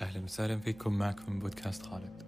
أهلا وسهلا فيكم معكم بودكاست خالد.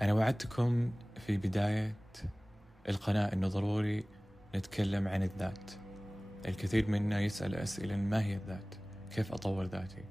أنا وعدتكم في بداية القناة أنه ضروري نتكلم عن الذات. الكثير منا يسأل أسئلة ما هي الذات؟ كيف أطور ذاتي؟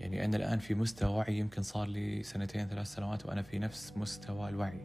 يعني أنا الآن في مستوى وعي يمكن صار لي سنتين ثلاث سنوات وأنا في نفس مستوى الوعي.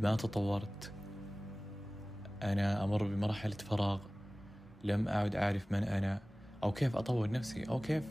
ما تطورت. أنا أمر بمرحلة فراغ. لم أعد أعرف من أنا. أو كيف أطور نفسي؟ أو كيف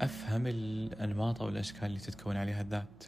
أفهم الأنماط أو الأشكال اللي تتكون عليها الذات.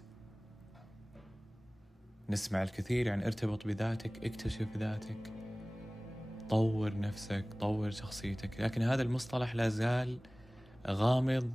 نسمع الكثير عن ارتبط بذاتك اكتشف ذاتك. طور نفسك طور شخصيتك. لكن هذا المصطلح لا زال غامض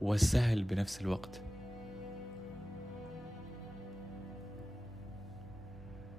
وسهل بنفس الوقت.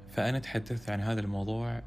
فأنا تحدثت عن هذا الموضوع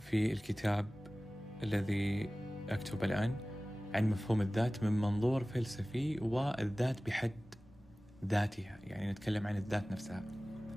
في الكتاب الذي أكتب الآن. عن مفهوم الذات من منظور فلسفي والذات بحد ذاتها يعني نتكلم عن الذات نفسها.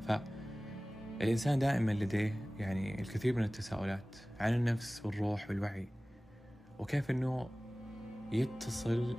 فالإنسان دائما لديه يعني الكثير من التساؤلات عن النفس والروح والوعي وكيف أنه يتصل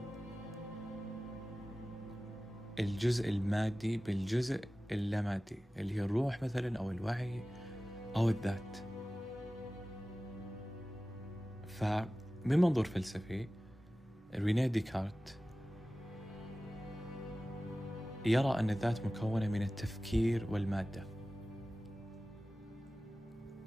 الجزء المادي بالجزء اللامادي اللي هي الروح مثلا أو الوعي أو الذات. فمن منظور فلسفي رينيه ديكارت يرى أن الذات مكونة من التفكير والمادة.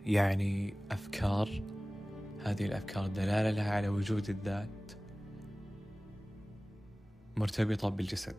يعني أفكار هذه الأفكار دلالة لها على وجود الذات مرتبطة بالجسد.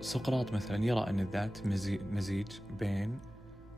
سقراط مثلا يرى أن الذات مزيج بين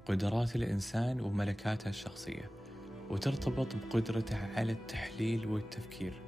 قدرات الإنسان وملكاته الشخصية. وترتبط بقدرته على التحليل والتفكير.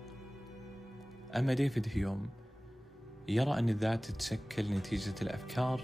أما ديفيد هيوم يرى أن الذات تتشكل نتيجة الأفكار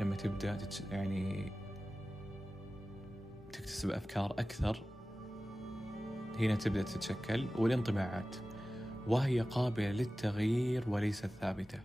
لما تبدأ تتش... يعني تكتسب أفكار أكثر هنا تبدأ تتشكل والانطباعات وهي قابلة للتغيير وليست ثابتة.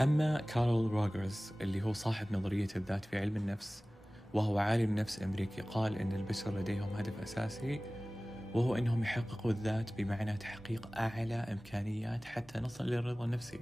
أما كارل روجرز اللي هو صاحب نظرية الذات في علم النفس وهو عالم نفس أمريكي قال أن البشر لديهم هدف أساسي وهو أنهم يحققوا الذات بمعنى تحقيق أعلى إمكانيات حتى نصل للرضا النفسي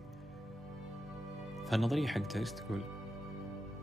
فالنظرية حقته إيش تقول؟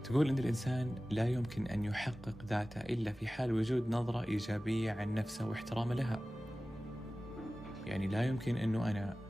تقول أن الإنسان لا يمكن أن يحقق ذاته إلا في حال وجود نظرة إيجابية عن نفسه واحترام لها يعني لا يمكن أنه أنا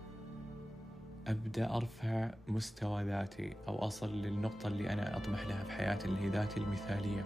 أبدأ أرفع مستوى ذاتي أو أصل للنقطة اللي أنا أطمح لها في حياتي اللي هي ذاتي المثالية.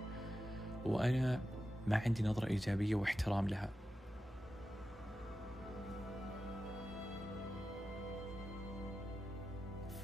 وأنا ما عندي نظرة إيجابية واحترام لها.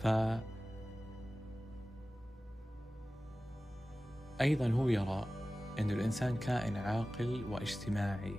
ف أيضا هو يرى أن الإنسان كائن عاقل واجتماعي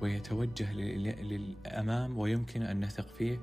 ويتوجه للأمام ويمكن أن نثق فيه.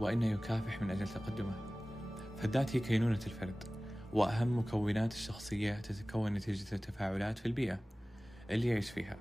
وأنه يكافح من أجل تقدمه. فالذات هي كينونة الفرد وأهم مكونات الشخصية تتكون نتيجة التفاعلات في البيئة اللي يعيش فيها.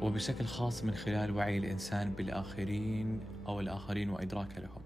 وبشكل خاص من خلال وعي الإنسان بالآخرين أو الآخرين وإدراكه لهم.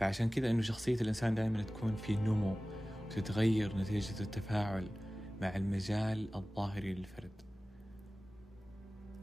فعشان كذا أنه شخصية الإنسان دائما تكون في نمو وتتغير نتيجة التفاعل مع المجال الظاهري للفرد.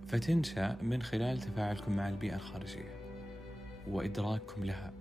فتنشأ من خلال تفاعلكم مع البيئة الخارجية. وإدراككم لها.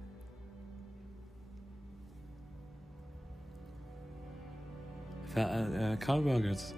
فكارل روجرز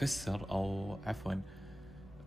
فسر أو عفوا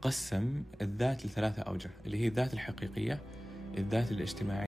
قسم الذات لثلاثة أوجه اللي هي الذات الحقيقية الذات الاجتماعية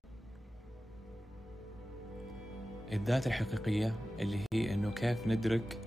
الذات الحقيقية اللي هي أنه كيف ندرك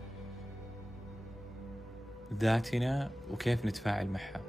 ذاتنا وكيف نتفاعل معها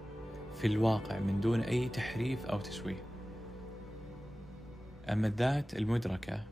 في الواقع من دون أي تحريف أو تشويه. أما الذات المدركة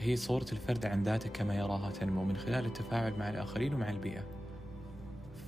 هي صورة الفرد عن ذاته كما يراها تنمو من خلال التفاعل مع الآخرين ومع البيئة.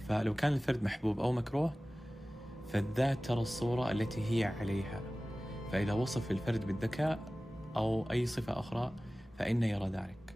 فلو كان الفرد محبوب أو مكروه فالذات ترى الصورة التي هي عليها. فإذا وصف الفرد بالذكاء أو أي صفة أخرى فإنه يرى ذلك.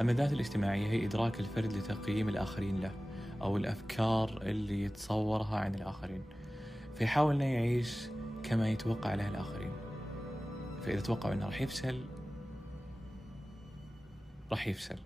أما الذات الاجتماعية هي إدراك الفرد لتقييم الآخرين له أو الأفكار اللي يتصورها عن الآخرين. فيحاول أنه يعيش كما يتوقع له الآخرين. فإذا توقعوا أنه راح يفشل راح يفشل.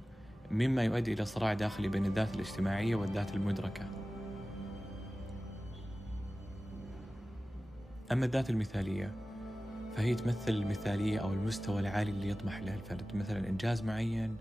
مما يؤدي إلى صراع داخلي بين الذات الاجتماعية والذات المدركة. أما الذات المثالية فهي تمثل المثالية أو المستوى العالي اللي يطمح له الفرد. مثلا إنجاز معين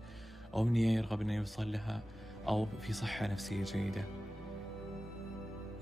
أمنية يرغب أنه يوصل لها أو في صحة نفسية جيدة.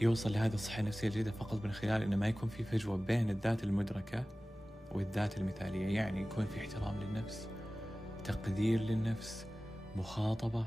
يوصل لهذه الصحة النفسية الجيدة فقط من خلال أنه ما يكون في فجوة بين الذات المدركة والذات المثالية يعني يكون في احترام للنفس تقدير للنفس مخاطبة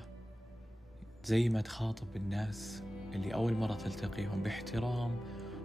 زي ما تخاطب الناس اللي أول مرة تلتقيهم باحترام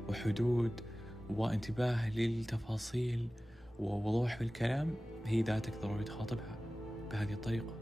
وحدود وانتباه للتفاصيل ووضوح في الكلام هي ذاتك ضروري تخاطبها بهذه الطريقة.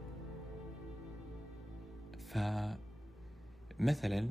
فمثلا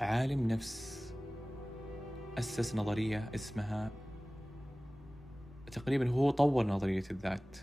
عالم نفس أسس نظرية اسمها تقريبا هو طور نظرية الذات.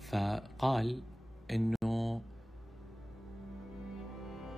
فقال إنه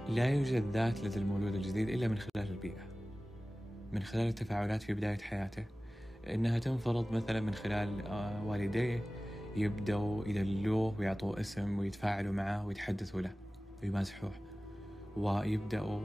لا يوجد ذات لدى المولود الجديد إلا من خلال البيئة من خلال التفاعلات في بداية حياته. إنها تنفرض مثلا من خلال آه، والديه يبدأوا يدلوه ويعطوه اسم ويتفاعلوا معه ويتحدثوا له ويمازحوه ويبدأوا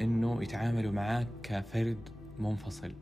إنه يتعاملوا معاه كفرد منفصل.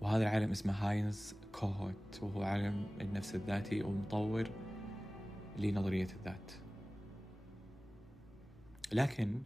وهذا العالم اسمه هاينز كوهوت وهو عالم النفس الذاتي ومطور لنظرية الذات. لكن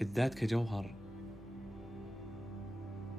الذات كجوهر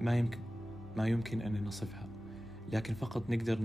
ما يمكن ما يمكن أن نصفها لكن فقط نقدر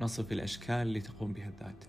نصف الأشكال اللي تقوم بها الذات.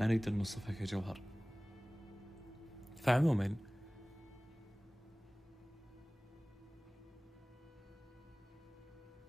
ما نقدر نوصفها كجوهر. فعموما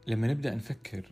لما نبدأ نفكر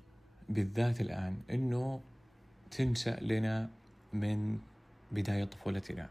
بالذات الآن إنه تنشأ لنا من بداية طفولتنا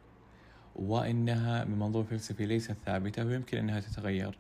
وإنها من منظور فلسفي ليست ثابتة ويمكن أنها تتغير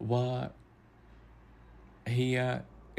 وهي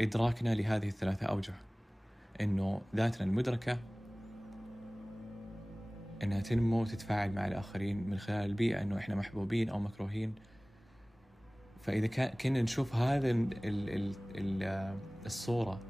إدراكنا لهذه الثلاثة أوجه إنه ذاتنا المدركة إنها تنمو وتتفاعل مع الآخرين من خلال البيئة إنه إحنا محبوبين أو مكروهين. فإذا كنا نشوف هذا ال ال ال الصورة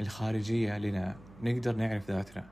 الخارجية لنا نقدر نعرف ذاتنا.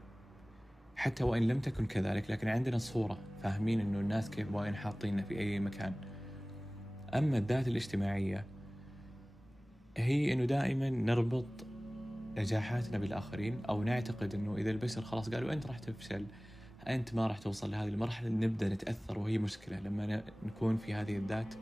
حتى وإن لم تكن كذلك لكن عندنا صورة فاهمين إنه الناس كيف وين حاطيننا في أي مكان. أما الذات الاجتماعية هي إنه دائما نربط نجاحاتنا بالآخرين أو نعتقد إنه إذا البشر خلاص قالوا أنت راح تفشل أنت ما راح توصل لهذه المرحلة نبدأ نتأثر وهي مشكلة. لما نكون في هذه الذات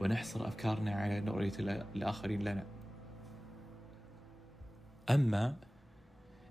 ونحصر أفكارنا على رؤية الآخرين لنا أما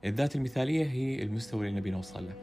الذات المثالية هي المستوى اللي نبي نوصل له.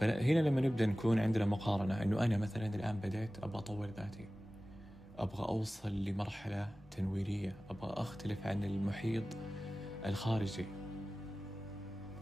فهنا لما نبدأ نكون عندنا مقارنة أنه أنا مثلا الآن بديت أبغى أطور ذاتي أبغى أوصل لمرحلة تنويرية أبغى أختلف عن المحيط الخارجي.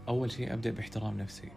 أول شيء أبدأ باحترام نفسي.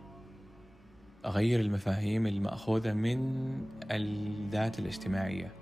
أغير المفاهيم المأخوذة من الذات الاجتماعية.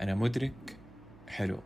أنا مدرك. حلو.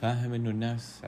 فاهم إنه الناس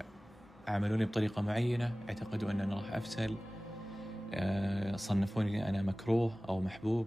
عاملوني بطريقة معينة. اعتقدوا أن أنا راح أفشل. آه، صنفوني أنا مكروه أو محبوب.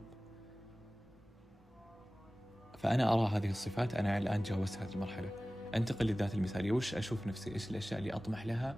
فأنا أرى هذه الصفات. أنا الآن جاوزت هذه المرحلة. أنتقل للذات المثالية. وش أشوف نفسي؟ إيش الأشياء اللي أطمح لها؟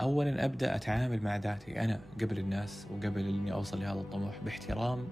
أولا أبدأ أتعامل مع ذاتي أنا قبل الناس وقبل إني أوصل لهذا الطموح باحترام.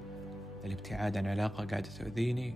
الابتعاد عن علاقة قاعدة تؤذيني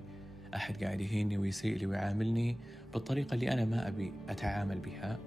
أحد قاعد يهيني ويسيء لي ويعاملني بالطريقة اللي أنا ما أبي أتعامل بها.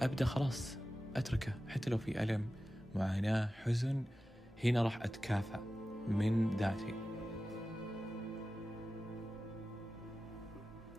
أبدأ خلاص أتركه حتى لو في ألم معاناة حزن هنا راح أتكافأ من ذاتي.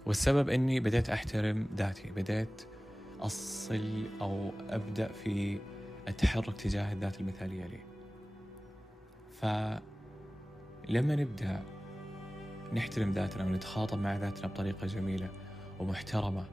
والسبب أني بديت أحترم ذاتي بديت أصل أو أبدأ في التحرك تجاه الذات المثالية لي. فلما نبدأ نحترم ذاتنا ونتخاطب مع ذاتنا بطريقة جميلة ومحترمة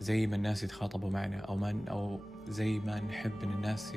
زي ما الناس يتخاطبوا معنا أو ما أو زي ما نحب إن الناس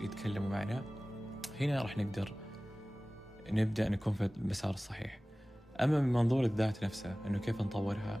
يتكلموا معنا هنا راح نقدر نبدأ نكون في المسار الصحيح. أما من منظور الذات نفسها إنه كيف نطورها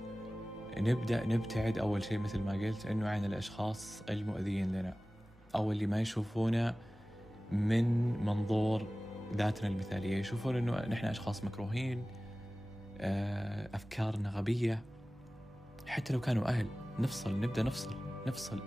نبدأ نبتعد أول شيء مثل ما قلت إنه عن الأشخاص المؤذيين لنا. أو اللي ما يشوفونا من منظور ذاتنا المثالية. يشوفون إنه نحن أشخاص مكروهين آه، أفكارنا غبية. حتى لو كانوا أهل نفصل نبدأ نفصل نفصل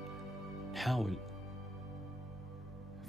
نحاول.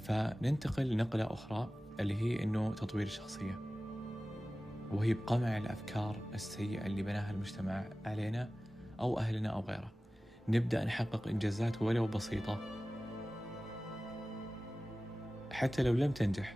فننتقل لنقلة أخرى اللي هي إنه تطوير الشخصية. وهي بقمع الأفكار السيئة اللي بناها المجتمع علينا. أو أهلنا أو غيره. نبدأ نحقق إنجازات ولو بسيطة. حتى لو لم تنجح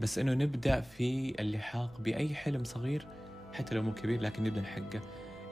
بس إنه نبدأ في اللحاق بأي حلم صغير حتى لو مو كبير لكن نبدأ نحققه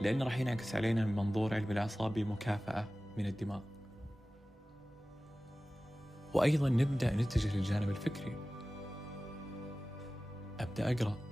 لأنه راح ينعكس علينا من منظور علم الأعصاب بمكافأة من الدماغ. وأيضا نبدأ نتجه للجانب الفكري. أبدأ أقرأ.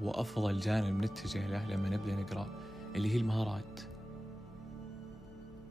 وأفضل جانب نتجه له لما نبدأ نقرأ اللي هي المهارات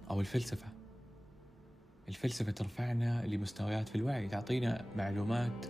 أو الفلسفة. الفلسفة ترفعنا لمستويات في الوعي تعطينا معلومات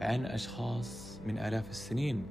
عن أشخاص من آلاف السنين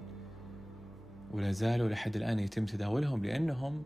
ولا زالوا لحد الآن يتم تداولهم لأنهم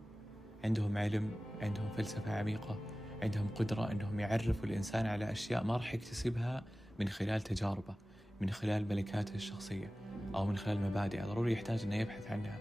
عندهم علم عندهم فلسفة عميقة عندهم قدرة أنهم يعرفوا الإنسان على أشياء ما راح يكتسبها من خلال تجاربه من خلال ملكاته الشخصية. أو من خلال مبادئ. ضروري يحتاج أنه يبحث عنها.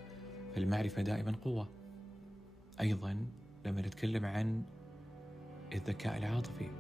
فالمعرفة دائما قوة. أيضا لما نتكلم عن الذكاء العاطفي.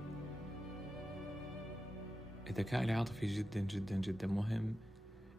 الذكاء العاطفي جدا جدا جدا مهم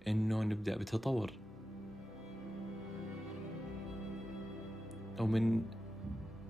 إنه نبدأ بتطور. ومن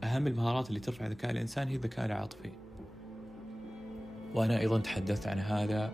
أهم المهارات اللي ترفع ذكاء الإنسان هي الذكاء العاطفي. وأنا أيضا تحدثت عن هذا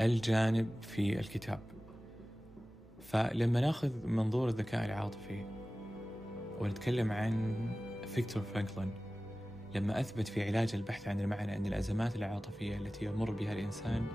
الجانب في الكتاب. فلما ناخذ منظور الذكاء العاطفي ونتكلم عن فيكتور فرانكلين لما أثبت في علاج البحث عن المعنى أن الأزمات العاطفية التي يمر بها الإنسان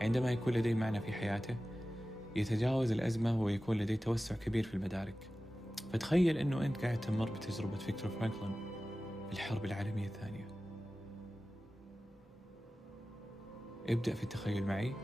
عندما يكون لديه معنى في حياته يتجاوز الأزمة ويكون لديه توسع كبير في المدارك. فتخيل أنه أنت قاعد تمر بتجربة فيكتور فرانكلين في الحرب العالمية الثانية. ابدأ في التخيل معي.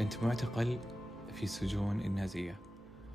أنت معتقل في سجون النازية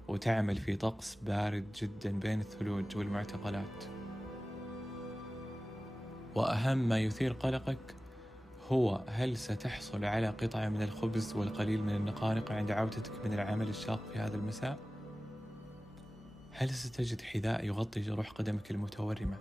وتعمل في طقس بارد جدا بين الثلوج والمعتقلات وأهم ما يثير قلقك هو هل ستحصل على قطعة من الخبز والقليل من النقانق عند عودتك من العمل الشاق في هذا المساء؟ هل ستجد حذاء يغطي جروح قدمك المتورمة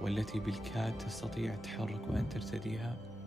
والتي بالكاد تستطيع التحرك وأن ترتديها؟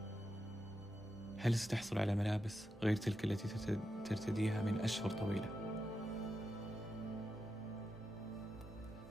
هل ستحصل على ملابس غير تلك التي ترتديها من أشهر طويلة؟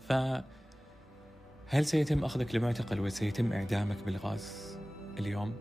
فهل سيتم أخذك لمعتقل وسيتم إعدامك بالغاز اليوم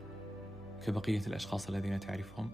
كبقية الأشخاص الذين تعرفهم؟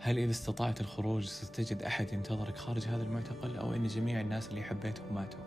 هل إذا استطعت الخروج ستجد أحد ينتظرك خارج هذا المعتقل أو أن جميع الناس اللي حبيتهم ماتوا؟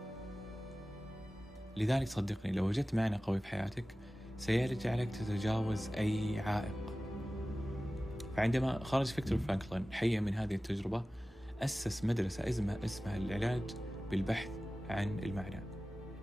لذلك صدقني لو وجدت معنى قوي في حياتك سيجعلك تتجاوز أي عائق فعندما خرج فيكتور فرانكلين حيا من هذه التجربة أسس مدرسة اسمها العلاج بالبحث عن المعنى.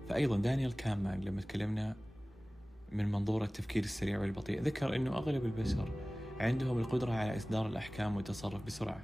فأيضا دانيال كانمان لما تكلمنا من منظور التفكير السريع والبطيء ذكر أنه أغلب البشر عندهم القدرة على إصدار الأحكام والتصرف بسرعة.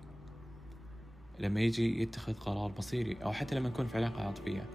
لما يجي يتخذ قرار مصيري أو حتى لما نكون في علاقة عاطفية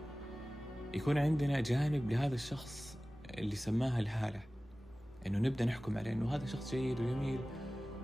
يكون عندنا جانب لهذا الشخص اللي سماها الهالة. أنه نبدأ نحكم عليه أنه هذا شخص جيد وجميل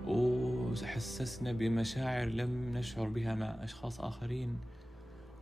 وحسسنا بمشاعر لم نشعر بها مع أشخاص آخرين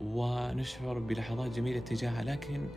ونشعر بلحظات جميلة تجاهها. لكن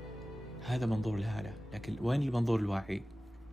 هذا منظور الهالة. لكن وين المنظور الواعي؟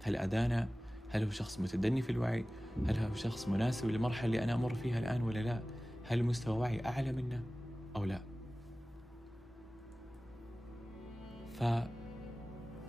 هل أدانا هل هو شخص متدني في الوعي؟ هل هو شخص مناسب للمرحلة اللي أنا أمر فيها الآن ولا لا؟ هل مستوى وعي أعلى منا أو لا؟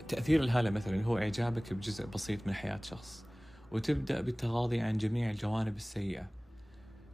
فتأثير الهالة مثلا هو إعجابك بجزء بسيط من حياة شخص. وتبدأ بالتغاضي عن جميع الجوانب السيئة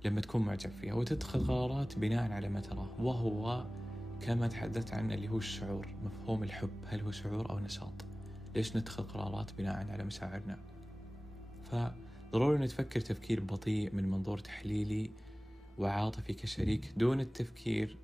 لما تكون معجب فيها وتتخذ قرارات بناء على ما تراه وهو كما تحدثت عنه اللي هو الشعور مفهوم الحب هل هو شعور أو نشاط؟ ليش نتخذ قرارات بناء على مشاعرنا؟ فضروري نتفكر تفكير بطيء من منظور تحليلي وعاطفي كشريك دون التفكير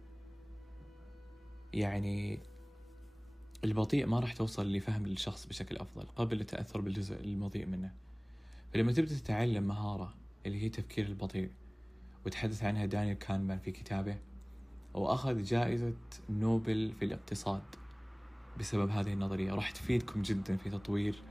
يعني البطيء ما راح توصل لفهم الشخص بشكل أفضل قبل التأثر بالجزء المضيء منه. فلما تبدأ تتعلم مهارة اللي هي تفكير البطيء وتحدث عنها دانيال كانمان في كتابه وأخذ جائزة نوبل في الاقتصاد بسبب هذه النظرية. راح تفيدكم جدا في تطوير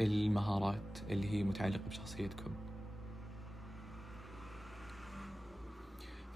المهارات اللي هي متعلقة بشخصيتكم.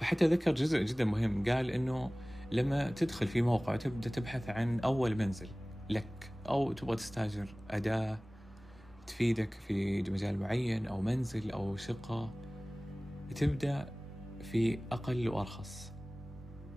فحتى ذكر جزء جدا مهم قال إنه لما تدخل في موقع تبدأ تبحث عن أول منزل لك أو تبغى تستاجر أداة تفيدك في مجال معين أو منزل أو شقة تبدأ في أقل وأرخص.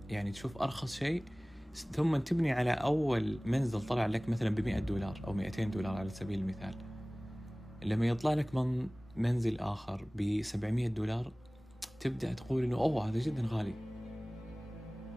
يعني تشوف أرخص شيء ثم تبني على أول منزل طلع لك مثلا ب دولار أو 200 دولار على سبيل المثال. لما يطلع لك من منزل آخر ب 700 دولار تبدأ تقول إنه أوه هذا جدا غالي.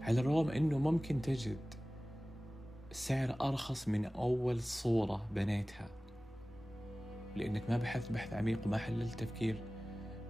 على الرغم إنه ممكن تجد سعر أرخص من أول صورة بنيتها. لأنك ما بحثت بحث عميق وما حللت تفكير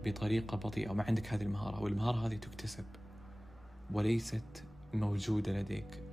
بطريقة بطيئة وما عندك هذه المهارة والمهارة هذه تكتسب وليست موجودة لديك.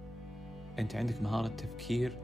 أنت عندك مهارة تفكير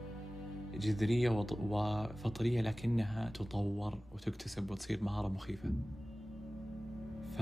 جذرية وفطرية لكنها تطور وتكتسب وتصير مهارة مخيفة. ف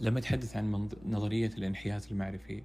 لما تحدث عن نظرية الانحياز المعرفي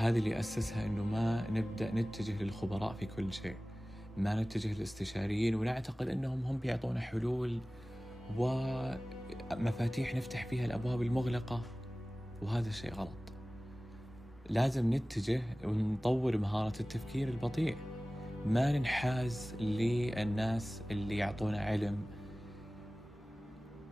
هذه اللي أسسها أنه ما نبدأ نتجه للخبراء في كل شيء. ما نتجه للاستشاريين ونعتقد أنهم هم بيعطونا حلول ومفاتيح نفتح فيها الأبواب المغلقة وهذا الشيء غلط. لازم نتجه ونطور مهارة التفكير البطيء. ما ننحاز للناس اللي يعطونا علم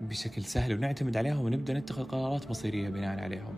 بشكل سهل ونعتمد عليهم ونبدأ نتخذ قرارات مصيرية بناء عليهم.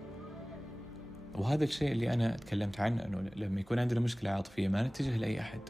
وهذا الشيء اللي أنا تكلمت عنه أنه لما يكون عندنا مشكلة عاطفية ما نتجه لأي أحد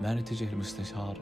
ما نتجه لمستشار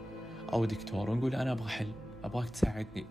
أو دكتور ونقول أنا أبغى حل أبغاك تساعدني.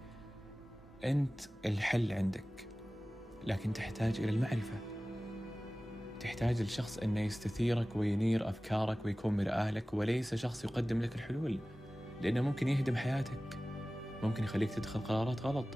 أنت الحل عندك لكن تحتاج إلى المعرفة. تحتاج الشخص أنه يستثيرك وينير أفكارك ويكون مرآة لك وليس شخص يقدم لك الحلول. لأنه ممكن يهدم حياتك ممكن يخليك تدخل قرارات غلط.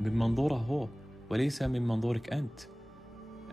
من منظوره هو وليس من منظورك أنت.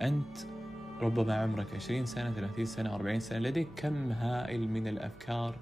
أنت ربما عمرك 20 سنة 30 سنة 40 سنة لديك كم هائل من الأفكار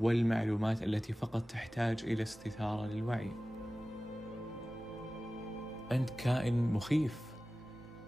والمعلومات التي فقط تحتاج إلى استثارة للوعي؟ أنت كائن مخيف.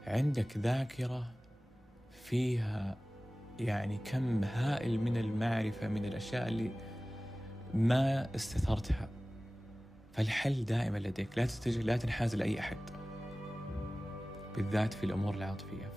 عندك ذاكرة فيها يعني كم هائل من المعرفة من الأشياء اللي ما استثرتها. فالحل دائما لديك. لا تتجه لا تنحاز لأي أحد. بالذات في الأمور العاطفية.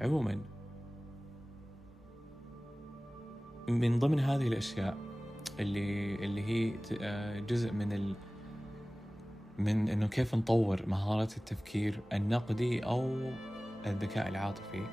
فعموما من ضمن هذه الأشياء اللي اللي هي آه، جزء من ال من إنه كيف نطور مهارة التفكير النقدي أو الذكاء العاطفي.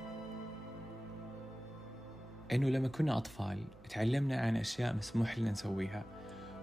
إنه لما كنا أطفال تعلمنا عن أشياء مسموح لنا نسويها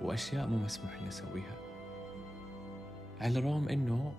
وأشياء مو مسموح لنا نسويها. على الرغم إنه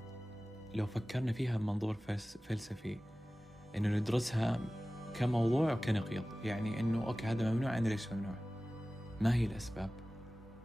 لو فكرنا فيها بمنظور فلسفي إنه ندرسها كموضوع وكنقيض يعني إنه أوكي هذا ممنوع أنا ليش ممنوع؟ ما هي الأسباب.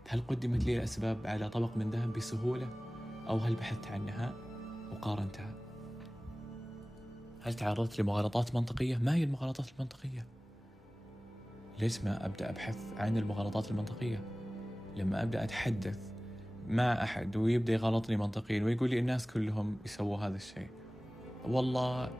هل قدمت لي الأسباب على طبق من ذهب بسهولة؟ أو هل بحثت عنها وقارنتها؟ هل تعرضت لمغالطات منطقية؟ ما هي المغالطات المنطقية؟ ليش ما أبدأ أبحث عن المغالطات المنطقية؟ لما أبدأ أتحدث مع أحد ويبدأ يغلطني منطقيا ويقول لي الناس كلهم يسووا هذا الشيء. والله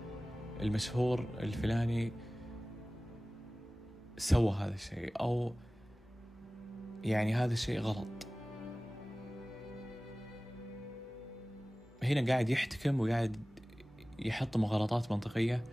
المشهور الفلاني سوى هذا الشيء أو يعني هذا الشيء غلط. هنا قاعد يحتكم وقاعد يحط مغالطات منطقية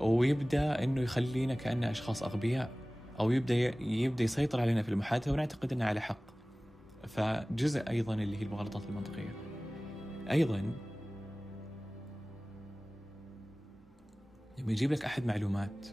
ويبدأ أنه يخلينا كأننا أشخاص أغبياء أو يبدأ يبدأ يسيطر علينا في المحادثة ونعتقد أنه على حق. فجزء أيضا اللي هي المغالطات المنطقية. أيضا لما يجيب لك أحد معلومات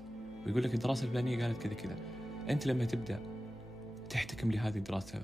ويقول لك الدراسة الفلانية قالت كذا كذا. أنت لما تبدأ تحتكم لهذه الدراسة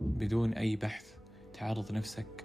بدون أي بحث تعرض نفسك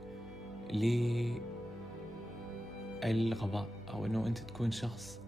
للغباء أو أنه أنت تكون شخص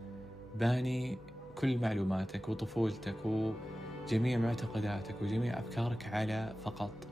باني كل معلوماتك وطفولتك وجميع معتقداتك وجميع أفكارك على فقط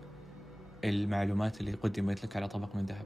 المعلومات اللي قدمت لك على طبق من ذهب.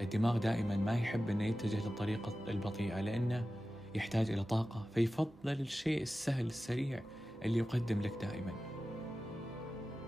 الدماغ دائما ما يحب إنه يتجه للطريقة البطيئة لأنه يحتاج إلى طاقة فيفضل الشيء السهل السريع اللي يقدم لك دائما.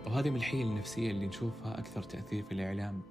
وهذه من الحيل النفسية اللي نشوفها أكثر تأثير في الإعلام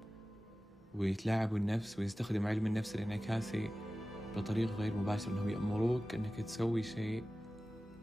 ويتلاعبوا النفس ويستخدم علم النفس الإنعكاسي بطريقة غير مباشرة أنه يأمروك أنك تسوي شيء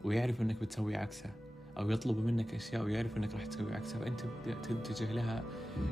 ويعرف أنك بتسوي عكسه أو يطلب منك أشياء ويعرف أنك راح تسوي عكسها فأنت تتجه لها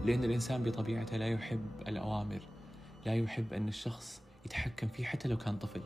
لأن الإنسان بطبيعته لا يحب الأوامر لا يحب أن الشخص يتحكم فيه حتى لو كان طفل.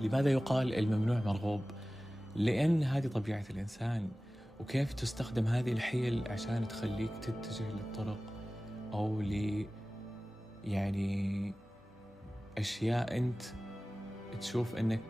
لماذا يقال الممنوع مرغوب؟ لأن هذه طبيعة الإنسان. وكيف تستخدم هذه الحيل عشان تخليك تتجه للطرق؟ أو ل يعني أشياء أنت تشوف أنك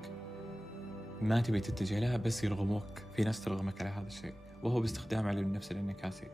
ما تبي تتجه لها بس يرغموك. في ناس ترغمك على هذا الشيء. وهو باستخدام علم النفس الانعكاسي.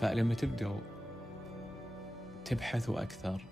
فلما تبدأوا تبحثوا أكثر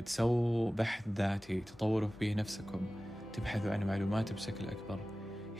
تسووا بحث ذاتي تطوروا فيه نفسكم تبحثوا عن معلومات بشكل أكبر.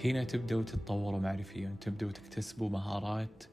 هنا تبدأوا تتطوروا معرفيا تبدأوا تكتسبوا مهارات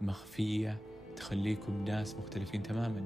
مخفية تخليكم ناس مختلفين تماما.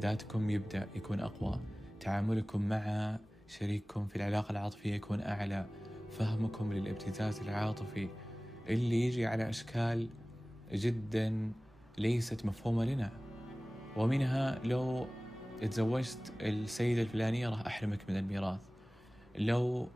ذاتكم يبدأ يكون أقوى تعاملكم مع شريككم في العلاقة العاطفية يكون أعلى فهمكم للابتزاز العاطفي. اللي يجي على أشكال جدا ليست مفهومة لنا. ومنها لو تزوجت السيدة الفلانية راح أحرمك من الميراث. لو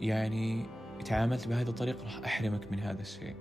يعني تعاملت بهذه الطريقة راح أحرمك من هذا الشيء.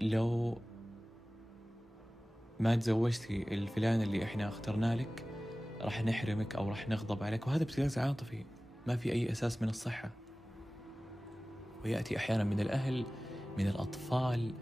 لو ما تزوجتي الفلان اللي إحنا اخترنا لك راح نحرمك أو راح نغضب عليك. وهذا ابتزاز عاطفي. ما في أي أساس من الصحة. ويأتي أحيانا من الأهل من الأطفال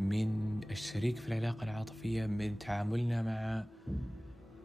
من الشريك في العلاقة العاطفية من تعاملنا مع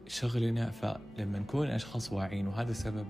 شغلنا فلما نكون أشخاص واعيين وهذا سبب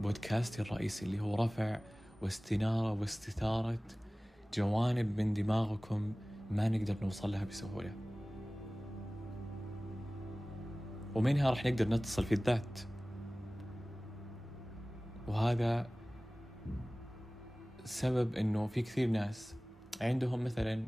بودكاستي الرئيسي اللي هو رفع واستنارة واستثارة جوانب من دماغكم ما نقدر نوصل لها بسهولة. ومنها راح نقدر نتصل في الذات. وهذا سبب إنه في كثير ناس عندهم مثلا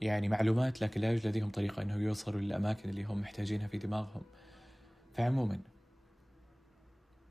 يعني معلومات لكن لا يوجد لديهم طريقة إنه يوصلوا للأماكن اللي هم محتاجينها في دماغهم. فعموما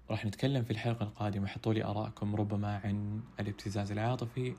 راح نتكلم في الحلقة القادمة. حطوا لي آراءكم ربما عن الابتزاز العاطفي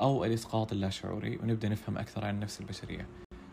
أو الإسقاط اللاشعوري ونبدأ نفهم أكثر عن النفس البشرية.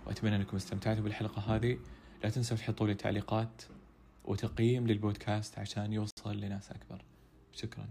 وأتمنى أنكم استمتعتوا بالحلقة هذه. لا تنسوا تحطوا لي تعليقات وتقييم للبودكاست عشان يوصل لناس أكبر. شكراً.